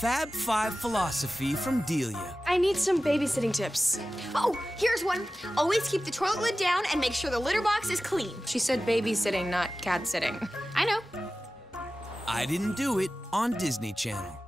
Fab Five philosophy from Delia. I need some babysitting tips. Oh, here's one. Always keep the toilet lid down and make sure the litter box is clean. She said babysitting, not cat sitting. I know. I didn't do it on Disney Channel.